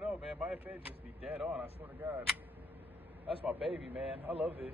Don't know, man. My FN just be dead on. I swear to God. That's my baby, man. I love this.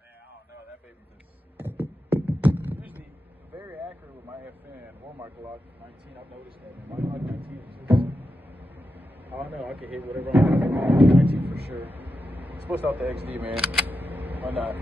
Man, I don't know. That baby just usually very FN or my Glock 19. I've noticed that. My Glock 19 is just I don't know. I can hit whatever I want with my 19 for sure. Let's bust out the XD, man. Why not?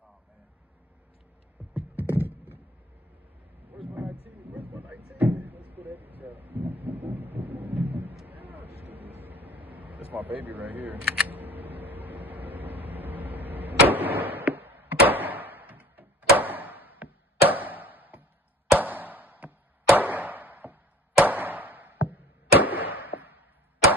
Oh man. Where's my 19? Where's my 19? Let's put that in the chat. That's my baby right here.